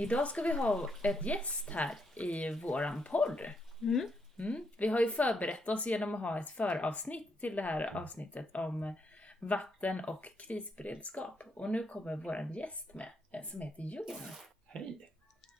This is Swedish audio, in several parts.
Idag ska vi ha ett gäst här i våran podd. Mm. Mm. Vi har ju förberett oss genom att ha ett föravsnitt till det här avsnittet om vatten och krisberedskap. Och nu kommer våran gäst med, eh, som heter Jon. Hej!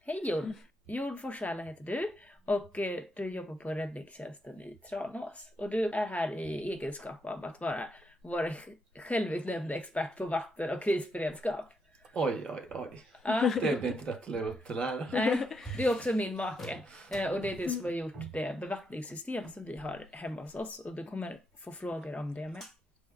Hej Jon! Jon Forsäla heter du och eh, du jobbar på räddningstjänsten i Tranås. Och du är här i egenskap av att vara vår självutnämnda expert på vatten och krisberedskap. Oj, oj, oj. Ja. Det blir inte lätt att leva upp till det här. Nej, du är också min make. Eh, Och det är du som har gjort det bevattningssystem som vi har hemma hos oss. Och du kommer få frågor om det med.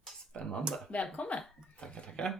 Spännande. Välkommen! Tackar, tackar.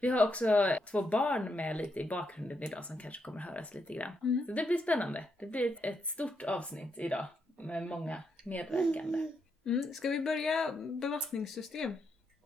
Vi har också två barn med lite i bakgrunden idag som kanske kommer höras lite grann. Mm. Så det blir spännande. Det blir ett, ett stort avsnitt idag med många medverkande. Mm. Ska vi börja bevattningssystem?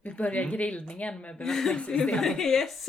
Vi börjar Mm. grillningen med bevattningssystem. yes!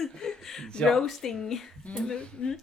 Ja, Roasting. Mm. Mm.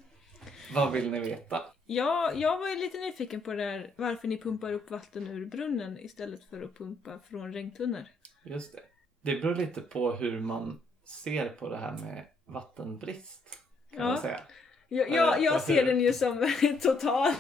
vad vill ni veta? Ja, jag var ju lite nyfiken på det där varför ni pumpar upp vatten ur brunnen istället för att pumpa från regntunnor. Just det. Det beror lite på hur man ser på det här med vattenbrist. Kan Ja. man säga. Jag, Ja, jag, jag ser den ju som total.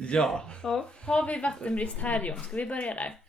Ja. ja. Har vi vattenbrist här Jon? Ska vi börja där?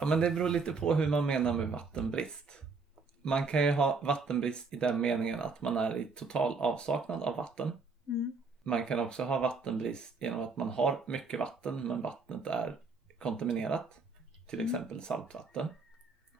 Ja, men det beror lite på hur man menar med vattenbrist. Man kan ju ha vattenbrist i den meningen att man är i total avsaknad av vatten. Mm. Man kan också ha vattenbrist genom att man har mycket vatten men vattnet är kontaminerat. Till exempel saltvatten.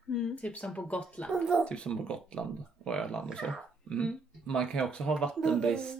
Mm. Typ som på Gotland. Typ som på Gotland och Öland och så. Mm. Mm. Man kan ju också ha vattenbrist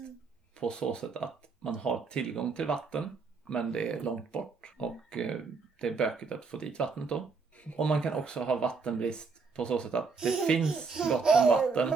på så sätt att man har tillgång till vatten men det är långt bort och eh, det är bökigt att få dit vattnet då. Och man kan också ha vattenbrist på så sätt att det finns gott om vatten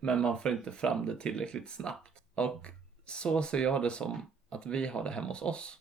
men man får inte fram det tillräckligt snabbt. Och så ser jag det som att vi har det hemma hos oss.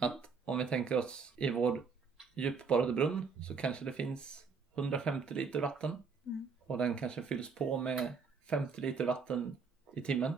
Att om vi tänker oss i vår djupborrade brunn så kanske det finns 150 liter vatten. Mm. Och den kanske fylls på med 50 liter vatten i timmen.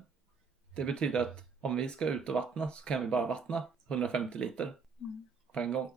Det betyder att om vi ska ut och vattna så kan vi bara vattna 150 liter Mm. på en gång.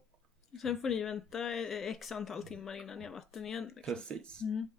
Sen får ni vänta eh, x antal timmar innan ni har vatten igen. Liksom. Precis. Mm.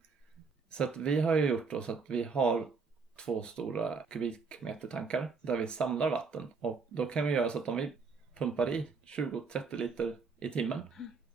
Så att vi har ju gjort då så att vi har två stora kubikmetertankar där vi samlar vatten. Och då kan vi göra så att om vi pumpar i 20-30 liter i timmen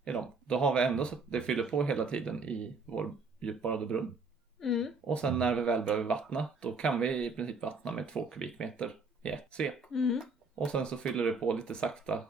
i dem. Då har vi ändå så att det fyller på hela tiden i vår djupborrade brunn. Mm. Och sen när vi väl behöver vattna då kan vi i princip vattna med två kubikmeter i ett svep. Mm. Och sen så fyller det på lite sakta.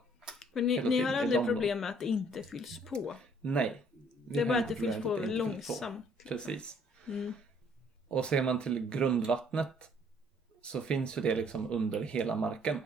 För ni, ni har aldrig problem med att det inte fylls på. Nej. Det är bara att det fylls på det långsamt. Precis. Mm. Och ser man till grundvattnet så finns ju det liksom under hela marken.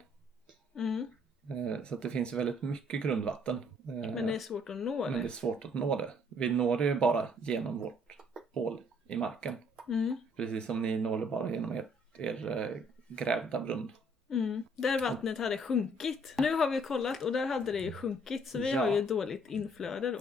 Mm. Eh, Så att det finns väldigt mycket grundvatten. Eh, Men det är svårt att nå men det är det. svårt att nå det. Vi når det ju bara genom vårt hål i marken. Mm. Precis som ni når det bara genom er, er eh, grävda brunn. Mm. Där vattnet hade sjunkit. Nu har vi kollat och där hade det ju sjunkit så vi Ja. har ju dåligt inflöde då.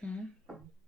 Mm.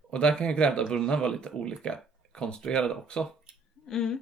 Och där kan ju grävda brunnar vara lite olika konstruerade också. Mm.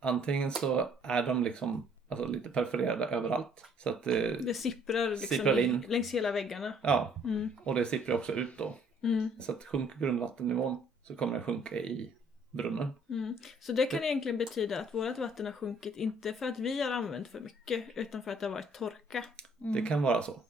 Antingen så är de liksom alltså, lite perforerade överallt. Så att det, Det sipprar liksom Sipprar in. längs hela väggarna. ja, Mm. och det sipprar också ut då. Mm. Så att sjunker grundvattennivån så kommer det sjunka i brunnen. Mm. Så det kan egentligen betyda att vårt vatten har sjunkit inte för att vi har använt för mycket utan för att det har varit torka. Det kan vara så.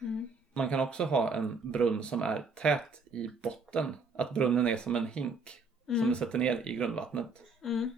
Mm. Man kan också ha en brunn som är tät i botten. Att brunnen är som en hink som Mm. du sätter ner i grundvattnet. Mm.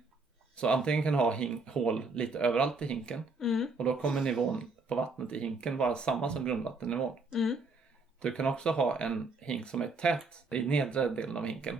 Så antingen kan du ha hål lite överallt i hinken Mm. och då kommer nivån på vattnet i hinken vara samma som grundvattennivån. Mm. Du kan också ha en hink som är tät i nedre delen av hinken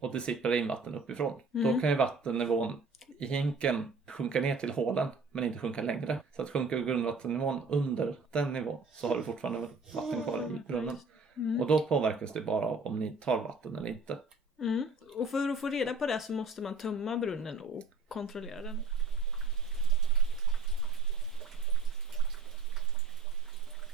och det sipprar in vatten uppifrån. Mm. Då kan ju vattennivån i hinken sjunka ner till hålen men inte sjunka längre. Så att sjunker grundvattennivån under den nivån så har du fortfarande vatten kvar i brunnen. Mm. Och då påverkas det bara av om ni tar vatten eller inte. Mm. Och för att få reda på det så måste man tömma brunnen och kontrollera den.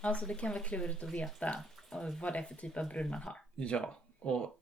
Alltså det kan vara klurigt att veta eh, vad det är för typ av brunn man har. Ja, och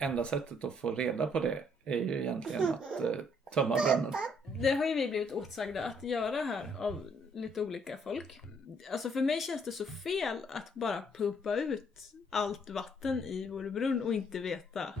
enda sättet att få reda på det är ju egentligen att eh, tömma brunnen. Det har ju vi blivit åtsagda att göra här av lite olika folk. Alltså för mig känns det så fel att bara pumpa ut allt vatten i vår brunn och inte veta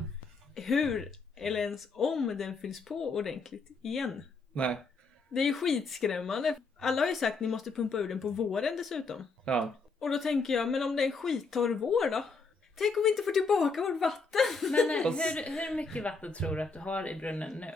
hur eller ens om den fylls på ordentligt igen. Nej, Det är ju skitskrämmande. Alla har ju sagt att ni måste pumpa ur den på våren dessutom. Ja. Och då tänker jag, men om det är en skittorr vår då? Tänk om vi inte får tillbaka vårt vatten! Men eh, hur, hur mycket vatten tror du att du har i brunnen nu?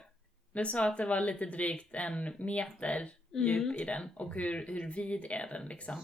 Du sa att det var lite drygt en meter djup Mm. i den. Och hur, hur vid är den liksom?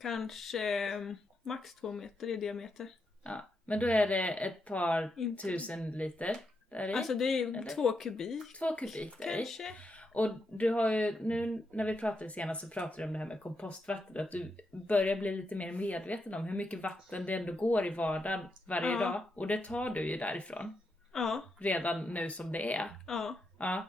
Kanske eh, max två meter i diameter. Ja. Men då är det ett par Inte- tusen liter där i. Alltså det är Eller? två kubik Två kubik där i. kanske. Och du har ju, nu när vi pratade senast så pratade du om det här med kompostvatten. Att du börjar bli lite mer medveten om hur mycket vatten det ändå går i vardagen varje Ja. dag. Och det tar du ju därifrån. Ja, Redan nu som det är. ja. Ja.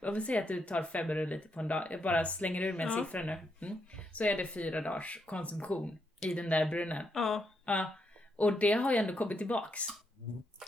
Jag vill säga att du tar 500 liter på en dag. Jag bara slänger ur mig en Ja. siffra nu. Mm. Så är det fyra dagars konsumtion i den där brunnen. Ja, Ja. Och det har ju ändå kommit tillbaks.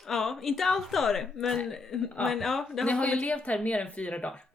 Ja. inte allt av det, men ja, men, ja det Ni har har ju kommit... levt här mer än fyra dagar.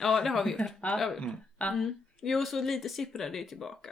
Ja, det har vi gjort. Ja. har vi gjort. Mm. Ja. Mm. Jo, så lite sipprar det ju tillbaka.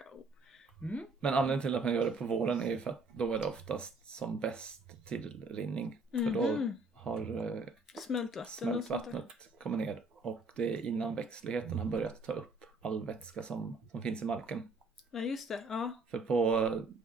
Mm. Men anledningen till att man gör det på våren är ju för att då är det oftast som bäst tillrinning. För då Mhm. har eh, Smältvatten smältvattnet kommit ner och det är innan växtligheten har börjat ta upp all vätska som, som finns i marken. Ja, just det. Ja, För på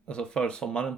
alltså försommaren.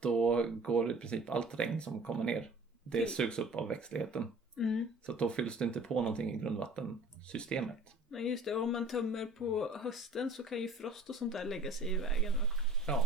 Då går i princip allt regn som kommer ner. Det sugs upp av växtligheten. Mm. Så då fylls det inte på någonting i grundvattensystemet. Men just det, om man tömmer på hösten så kan ju frost och sånt där lägga sig i vägen. va? Ja.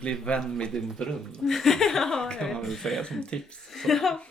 Bli vän med din brunn ja, kan man väl säga som tips. Ja.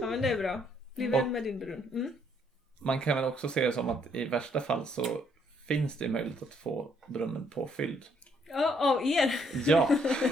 ja, men det är bra. Bli Och- vän med din brunn. Mm. Man kan väl också se det som att i värsta fall så finns det möjlighet att få brunnen påfylld. Ja, av er. Ja,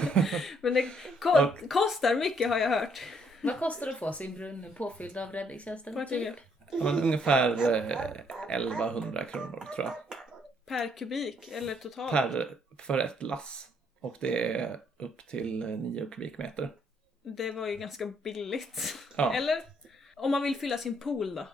Men det ko- kostar mycket har jag hört. Vad kostar det att få sin brunn påfylld av räddningstjänsten? Jag? men ungefär eh, 1100 kronor tror jag. Per kubik eller totalt? Per, för ett lass. Och det är upp till eh, 9 kubikmeter. Det var ju ganska billigt. Ja, Eller? Om man vill fylla sin pool då?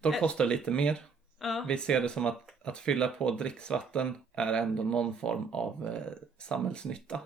då kostar det lite mer. Ja. Vi ser det som att, att fylla på dricksvatten är ändå någon form av eh, samhällsnytta.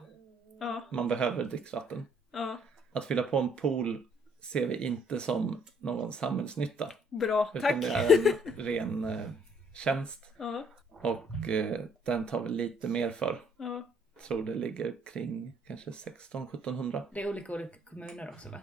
Ja. Man behöver dricksvatten. Ja. Att fylla på en pool ser vi inte som någon samhällsnytta. Bra, Utan tack. det är en ren eh, tjänst. Ja. Och eh, den tar vi lite mer för. Ja. Tror det ligger kring kanske 16-1700. Det är olika olika kommuner också va?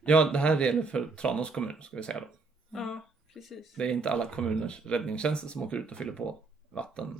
Ja, det här gäller för Tranås kommun ska vi säga då. Ja, precis. Det är inte alla kommuners räddningstjänster som åker ut och fyller på vatten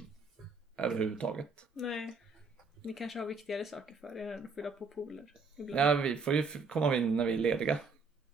överhuvudtaget. Nej. Ni kanske har viktigare saker för er än att fylla på pooler ibland. Ja, vi får ju komma in när vi är lediga.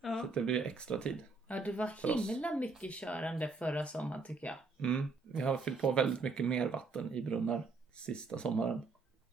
Så Ja. att det blir extra tid. Ja, det var himla mycket körande förra sommaren tycker jag. Mm. Vi har fyllt på väldigt mycket mer vatten i brunnar sista sommaren.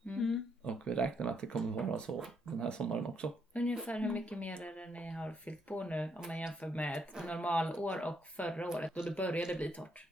Mm. Mm. Och vi räknar med att det kommer vara så den här sommaren också. Ungefär hur mycket mer är det ni har fyllt på nu om man jämför med ett normalår och förra året då det började bli torrt?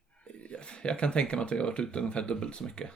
Jag kan tänka mig att vi har varit ute ungefär dubbelt så mycket.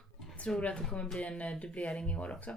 Tror du att det kommer bli en eh, dubblering i år också?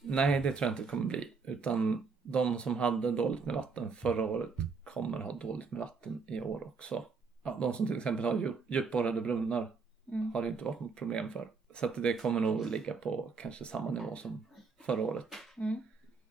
Nej, det tror jag inte det kommer bli. Utan de som hade dåligt med vatten förra året kommer ha dåligt med vatten i år också. Ja, de som till exempel har djup- djupborrade brunnar Mm. har det inte varit något problem för. Så att det kommer nog ligga på kanske samma nivå som förra året. Mm.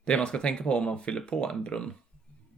Det man ska tänka på om man fyller på en brunn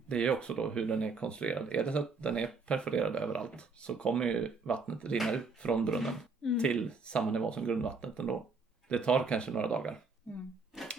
det är ju också då hur den är konstruerad. Är det så att den är perforerad överallt så kommer ju vattnet rinna ut från brunnen Mm. till samma nivå som grundvattnet ändå. Det tar kanske några dagar. Mm.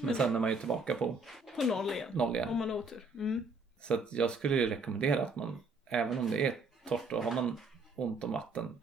Men sen är man ju tillbaka på På noll igen. noll igen. Om man har otur. Mm. Så att jag skulle ju rekommendera att man, även om det är torrt och har man ont om vatten,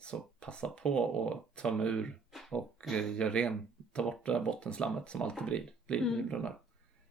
så passa på och tömma ur och eh, gör ren, ta bort det där bottenslammet som alltid blir, blir i Mm. brunnar.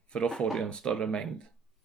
För då får du en större mängd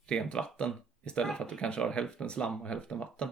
rent vatten istället för att du kanske har hälften slam och hälften vatten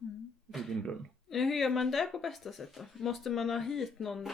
Mm. i din brunn. Hur gör man det på bästa sätt då? Måste man ha hit någon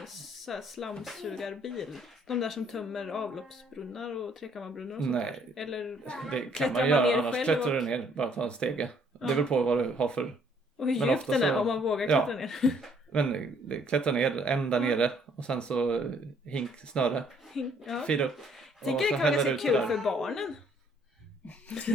slamsugarbil? De där som tömmer avloppsbrunnar och trekammarbrunnar och sånt Nej. där? Eller, Det kan man göra annars klättrar du ner, bara ta en stege. Ja. Det beror på vad du har för och hur Men djupt ofta den är så- om man vågar Ja. klättra ner? Men klättra ner en där nere och sen så hink, snöre, ja. fira upp. Tänker och det så kan vara ganska kul för barnen.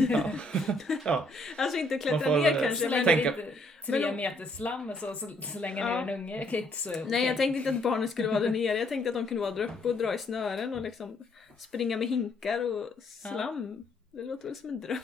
Ja. ja. Alltså inte klättra får, ner eh, kanske. Så Men... tänka- inte tre meter slam så, så, så länge Ja. ner en unge inte så Nej jag tänkte inte att barnen skulle vara där nere. Jag tänkte att de kunde vara där uppe och dra i snören och liksom springa med hinkar och slam. Det låter väl som en dröm.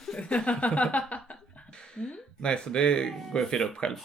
Mm. Nej, så det går ju att fylla upp själv.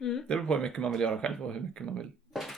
Mm. Det beror på hur mycket man vill göra själv och hur mycket man vill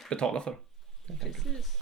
betala för. Precis.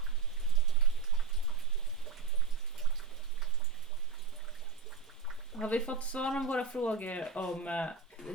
Har vi fått svar om våra frågor om eh,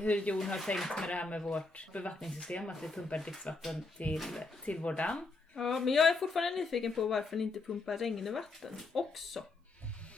hur Jon har tänkt med det här med vårt bevattningssystem, att vi pumpar dricksvatten till, till vår damm? Ja, men jag är fortfarande nyfiken på varför ni inte pumpar regnvatten också.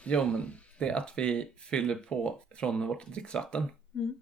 Jo, men det att vi fyller på från vårt dricksvatten Mm.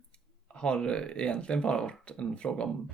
har egentligen bara varit en fråga om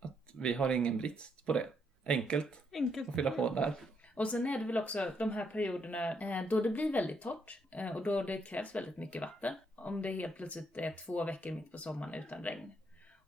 att vi har ingen brist på det. Enkelt Enkelt. att fylla på där. Och sen är det väl också de här perioderna eh, då det blir väldigt torrt eh, och då det krävs väldigt mycket vatten. Om det helt plötsligt är två veckor mitt på sommaren utan regn.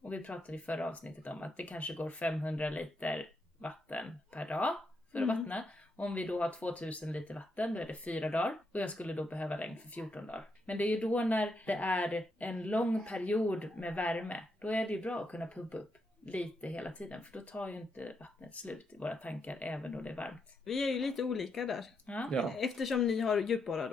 Och vi pratade i förra avsnittet om att det kanske går 500 liter vatten per dag för att Mm. Om vi då har 2000 liter vatten då är det fyra dagar och jag skulle då behöva regn för 14 dagar. Men det är ju då när det är en lång period med värme, då är det ju bra att kunna pumpa upp lite hela tiden för då tar ju inte vattnet slut i våra tankar även då det är varmt. Vi är ju lite olika där. Ja. Ja. Eftersom ni har djupborrad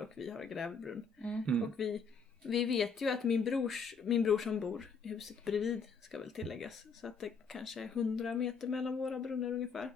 och vi har grävbrunn. Mm. Mm. Och vi, vi vet ju att min, brors, min bror som bor i huset bredvid ska väl tilläggas. Så att det kanske är 100 meter mellan våra brunnar ungefär.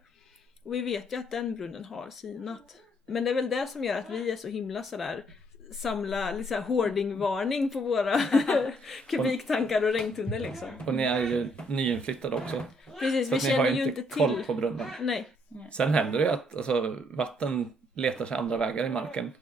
Och vi vet ju att den brunnen har sinat. Men det är väl det som gör att vi är så himla sådär samla såhär hoarding-varning på våra kubiktankar och regntunnor liksom. Och ni är ju nyinflyttade också. Precis, Så vi att ni har känner ju ju inte inte koll till. på brunnen. Nej. Sen händer det ju att alltså, vatten letar sig andra vägar i marken.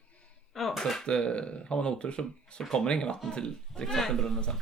Ja. Så att eh, har man otur så, så kommer ingen vatten till dricksvattenbrunnen sen.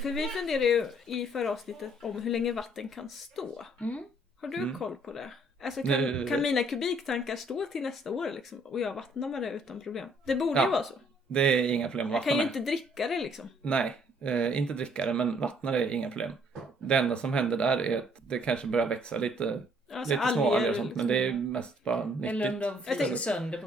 För vi funderade ju i förra avsnittet om hur länge vatten kan stå. Mm. Har du Mm. koll på det? Alltså kan, Nu- kan mina kubiktankar stå till nästa år liksom? Och jag vattnar med det utan problem? Det borde Ja. ju vara så. Det är inga problem att Jag vattna kan ju med. inte dricka det liksom. Nej, eh, inte dricka det men vattna det är inga problem. Det enda som händer där är att det kanske börjar växa lite, Alltså lite små alger och sånt liksom. men det är mest bara Eller om nyttigt. de Jag fryser sönder på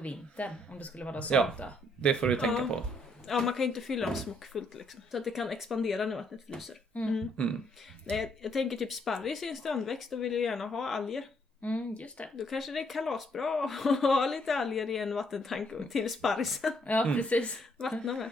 vintern. Om det skulle vara sånt Ja. Det får du tänka Ja. på. Ja, man kan ju inte fylla dem smockfullt liksom. Så att det kan expandera när vattnet fryser. Mm. Mm. Mm. Nej, jag, tänker typ sparris är en strandväxt och vill ju gärna ha alger. Mm, just det. Då kanske det är kalasbra att ha lite alger i en vattentank till sparrisen. Ja, Mm. precis. Vattna med.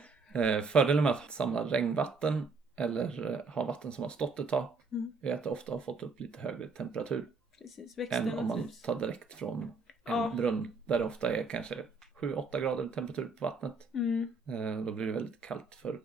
Eh, fördelen med att samla regnvatten eller eh, ha vatten som har stått ett tag Mm. är att det ofta har fått upp lite högre temperatur Precis, än växterna om man trivs. tar direkt från en Ja. brunn där det ofta är kanske 7-8 grader temperatur på vattnet. Mm, Eh, Då blir det väldigt kallt för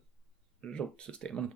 rotsystemen.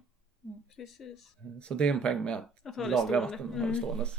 precis. Eh, Så det är en poäng med att, Att ha lagra stående. vatten och ha Mm. det ståendes.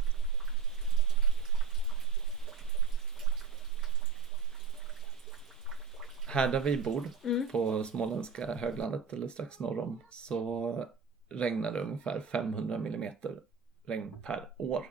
Här där vi bor Mm. på småländska höglandet eller strax norr om så regnar det ungefär 500 millimeter regn per år.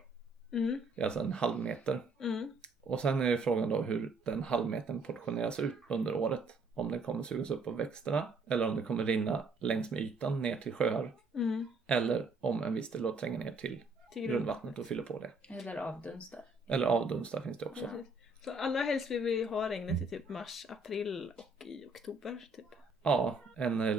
Mm, Det är alltså en halv meter. mm, Och sen är ju frågan då hur den halvmetern portioneras ut under året. Om den kommer sugas upp av växterna eller om det kommer rinna längs med ytan ner till sjöar. mm. Eller om en viss del tränger ner till Till grund. grundvattnet och fyller på det. Eller avdunstar. Eller avdunstar finns det också. Precis. Så allra helst vill vi ha regnet i typ mars, april och i oktober typ. Ja, en eh,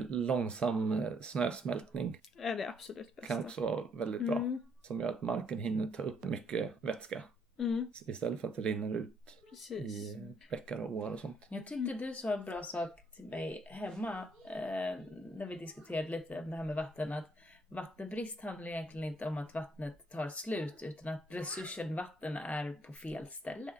långsam eh, snösmältning Är det absolut bästa. kan också vara väldigt bra. Mm, Som gör att marken hinner ta upp mycket vätska. Mm, Istället för att det rinner ut precis. i bäckar och åar och sånt. Jag tyckte du sa en bra sak till mig hemma eh, när vi diskuterade lite om det här med vatten. Att vattenbrist handlar egentligen inte om att vattnet tar slut utan att resursen vatten är på fel ställe.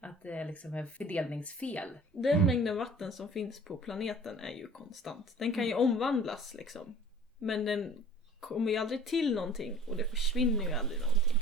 Att det är liksom ett fördelningsfel. Den mängden vatten som finns på planeten är ju konstant. Den kan ju omvandlas liksom. Men den kommer ju aldrig till någonting och det försvinner ju aldrig någonting.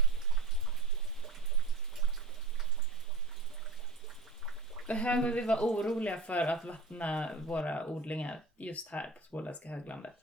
Behöver vi vara oroliga för att vattna våra odlingar just här på Småländska höglandet?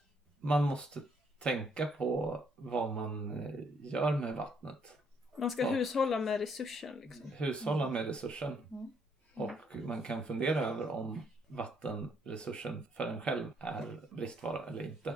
Man måste tänka på vad man eh, gör med vattnet. Man ska Ja. hushålla med resursen liksom. Hushålla med resursen. Mm. Och man kan fundera över om vattenresursen för en själv är bristvara eller inte.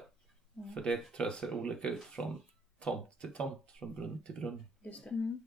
Mm. För det tror jag ser olika ut från tomt till tomt, från brunn till brunn Just det. Mm.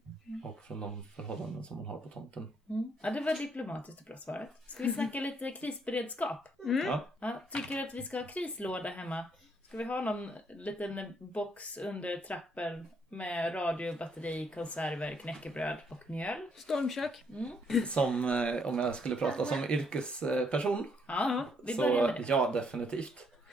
Och från de förhållanden som man har på tomten. Mm. Ja, det var diplomatiskt och bra svaret. Ska vi snacka lite krisberedskap? Mm. Ja, Ja, tycker du att vi ska ha krislåda hemma? Ska vi ha någon liten box under trappen Med radio, batteri, konserver, knäckebröd och mjöl. Stormkök. Mm. Som eh, om jag skulle prata som yrkesperson Ja, vi så börjar med det. ja, definitivt.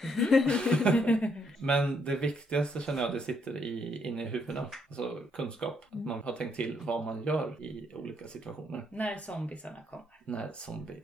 Men det viktigaste känner jag det sitter i, inne i huvudena. Alltså kunskap. Att man har tänkt till vad man gör i olika situationer. När zombiesarna kommer. När zombie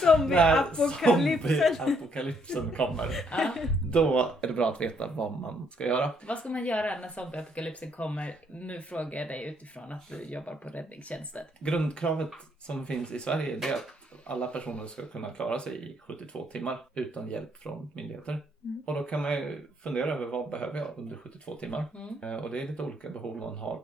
Zombie-apokalypsen. apokalypsen kommer. Ja. Då är det bra att veta vad man ska göra. Vad ska man göra när zombieapokalypsen kommer? Nu frågar jag dig utifrån att du jobbar på räddningstjänsten. Grundkravet som finns i Sverige är att alla personer ska kunna klara sig i 72 timmar utan hjälp från myndigheter. Mm. Och då kan man ju fundera över vad behöver jag under 72 timmar? Mm. Eh, Och det är lite olika behov man har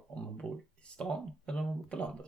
om man bor i stan eller om man bor på landet.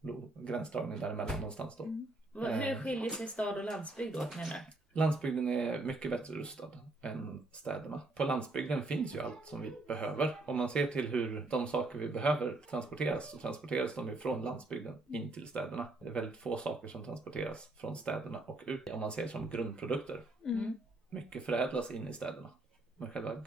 Då, gränsdragning däremellan någonstans då. Mm. Hur skiljer sig stad och landsbygd åt menar du? Landsbygden är mycket bättre rustad än städerna. På landsbygden finns ju allt som vi behöver. Om man ser till hur de saker vi behöver transporteras så transporteras de ju från landsbygden in till städerna. Det är väldigt få saker som transporteras från städerna och ut om man ser som grundprodukter. Mm. Mycket förädlas in i städerna. Men själva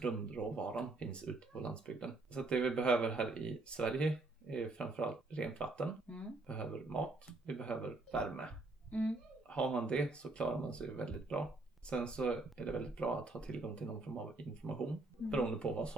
grundråvaran finns ute på landsbygden. Så det vi behöver här i Sverige är framförallt rent vatten. Mm. behöver mat, vi behöver värme. Mm. Har man det så klarar man sig väldigt bra. Sen så är det väldigt bra att ha tillgång till någon form av information beroende på vad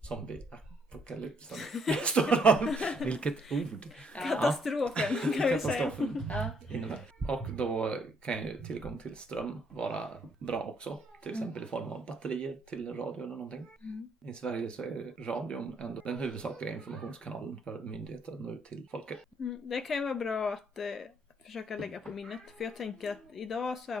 zombie-apokalypsen består av. Vilket ord Ja. Katastrofen kan vi säga. Ja. innebär. Och då kan ju tillgång till ström vara bra också. Till exempel i form av batterier till radio eller någonting. Mm. I Sverige så är radion ändå den huvudsakliga informationskanalen för myndigheter att nå ut till folket. Mm, det kan ju vara bra att, eh, att försöka lägga på minnet. För jag tänker att idag så är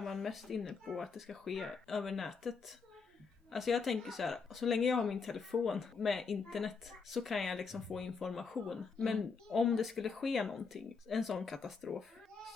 man mest inne på att det ska ske över nätet. Alltså jag tänker så här, så länge jag har min telefon med internet så kan jag liksom få information. Men om det skulle ske någonting, en sån katastrof,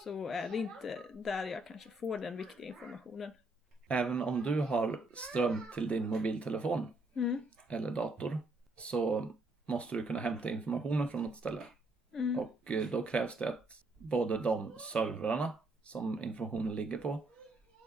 så är det inte där jag kanske får den viktiga informationen. Även om du har ström till din mobiltelefon Mm. eller dator så måste du kunna hämta informationen från något ställe. Mm. Och eh, då krävs det att både de servrarna som informationen ligger på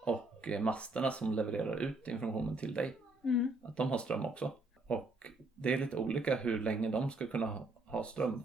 och eh, masterna som levererar ut informationen till dig, Mm. att de har ström också. Och det är lite olika hur länge de ska kunna ha, ha ström.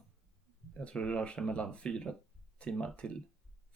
Jag tror det rör sig mellan 4 timmar till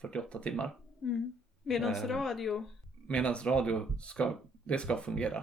48 timmar. Mm. Medan Eh. radio Medan radio ska, det ska fungera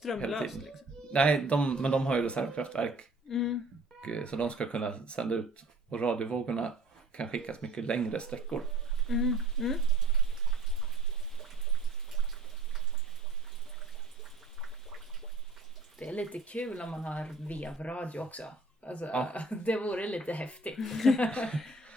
strömlöst. Liksom. Nej, de, men de har ju reservkraftverk Mm. och, eh, så de ska kunna sända ut och radiovågorna kan skickas mycket längre sträckor. Mm. Mm. Det är lite kul om man har vevradio också. Alltså, Ja. Det vore lite häftigt.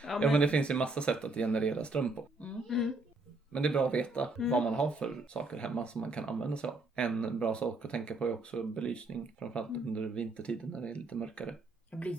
Ja, Ja men det finns ju massa sätt att generera ström på. Mm. Mm. Men det är bra att veta Mm. vad man har för saker hemma som man kan använda sig av. En bra sak att tänka på är också belysning. Framförallt Mm. under vintertiden när det är lite mörkare. Det blir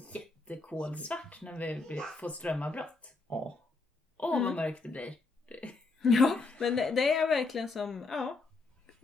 jättekolsvart när vi får strömavbrott. Ja. Åh vad Mm. mörkt det blir. Ja, men det, det är verkligen som, ja,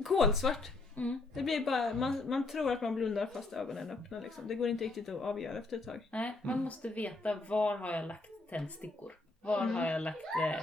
kolsvart. Mm. Det blir bara, man, man tror att man blundar fast ögonen är öppna liksom. Det går inte riktigt att avgöra efter ett tag. Nej, man Mm. måste veta var har jag lagt tändstickor? Var Mm. har jag lagt eh,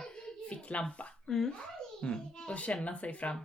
ficklampa? Mm. Mm. Och känna sig fram.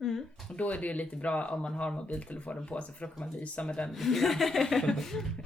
Mm. Och då är det ju lite bra om man har mobiltelefonen på sig för då kan man lysa med den.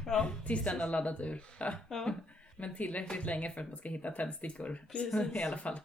Ja, Tills den har laddat ur. Ja. ja. Men tillräckligt länge för att man ska hitta tändstickor. Precis. I alla fall.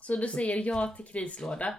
Så du säger ja till krislåda.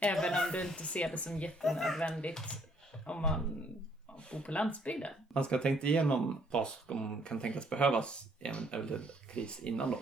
Även om du inte ser det som jättenödvändigt om man bor på landsbygden. Man ska ha tänkt igenom vad som kan tänkas behövas i en eventuell kris innan då.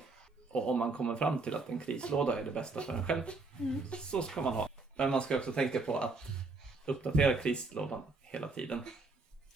Och om man kommer fram till att en krislåda är det bästa för en själv Mm. så ska man ha. Men man ska också tänka på att uppdatera krislådan hela tiden.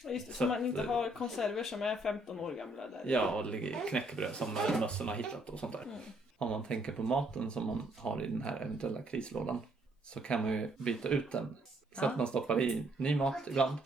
Just det, Så så man att, inte eh, har konserver som är 15 år gamla där. Ja, och ligger knäckebröd som mössen har hittat och sånt där. Mm. Om man tänker på maten som man har i den här eventuella krislådan så kan man ju byta ut den. Så Ja. att man stoppar i ny mat ibland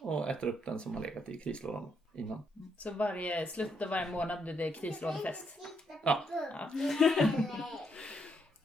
och äter upp den som har legat i krislådan innan. Så varje slutet av varje månad blir det krislådefest. Ja. Ja.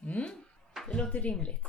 Mm, det låter rimligt.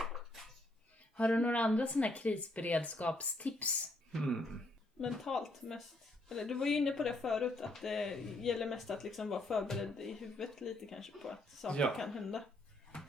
Har du några andra sådana här krisberedskapstips? Mm. Mentalt mest. Eller du var ju inne på det förut att det gäller mest att liksom vara förberedd i huvudet lite kanske på att saker Ja. kan hända.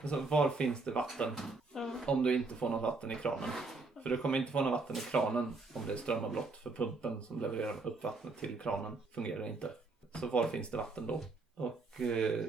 Alltså, var finns det vatten Ja. om du inte får något vatten i kranen? För du kommer inte få något vatten i kranen om det är strömavbrott. För pumpen som levererar upp vattnet till kranen fungerar inte. Så var finns det vatten då? Och eh,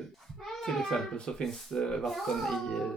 till exempel så finns det vatten i eh,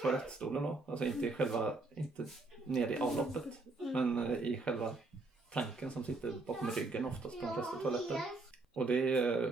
toalettstolen då. Alltså inte i själva, inte nere i avloppet. Men eh, i själva tanken som sitter bakom ryggen oftast på de flesta toaletter. Och det är eh,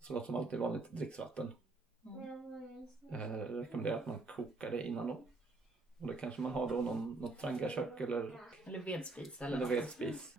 så gott som alltid vanligt dricksvatten. Eh, rekommenderar att man kokar det innan då. Och det kanske man har då någon, något trangakök eller, Eller vedspis eller, eller vedspis.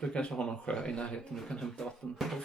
Du kanske har någon sjö i närheten du kan hämta vatten hos.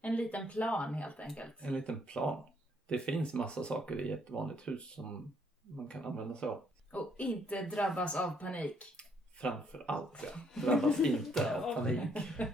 En liten plan helt enkelt. En liten plan. Det finns massa saker i ett vanligt hus som man kan använda sig av. Och inte drabbas av panik. Framför allt ja. Drabbas inte av panik.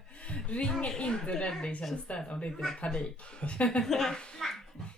Ring inte räddningstjänsten om det inte är panik.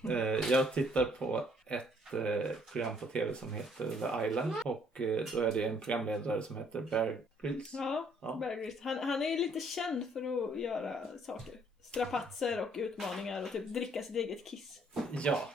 Eh, Jag tittar på ett eh, program på tv som heter The Island och eh, då är det en programledare som heter Bear Grylls. Ja, Ja. Bear Grylls. Han, han är ju lite känd för att göra saker. Strapatser och utmaningar och typ dricka sitt eget kiss. Ja,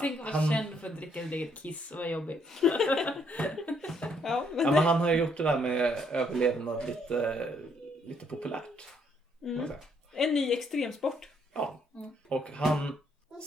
Tänk att vara han- känd för att dricka ditt eget kiss, vad jobbigt. Ja, men, ja men han har ju gjort det där med överlevnad lite, lite populärt. mm. En ny extremsport. Ja. Mm. Och han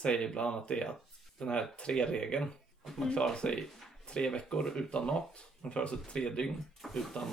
säger bland annat det att den här tre-regeln, att man klarar sig tre veckor utan mat, man klarar sig tre dygn utan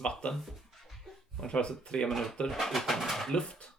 vatten, man klarar sig tre minuter utan luft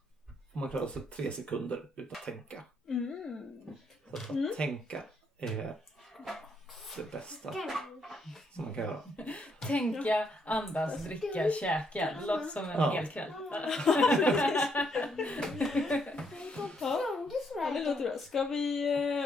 och man klarar sig tre sekunder utan att tänka. Att, Mm. tänka är det bästa som man kan göra. Tänka, andas, dricka, käka. Det låter som en Ja. hel kväll. Ja, ja, det låter bra. Ska vi eh,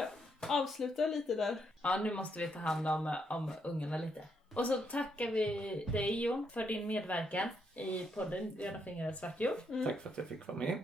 avsluta lite där? Ja, nu måste vi ta hand om, om ungarna lite. Och så tackar vi dig Jon för din medverkan i podden Gröna fingrar och svart jord. Mm. Tack för att jag fick vara med.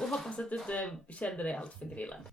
Och hoppas att du inte kände dig allt för grillad.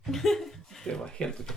Det var helt okej.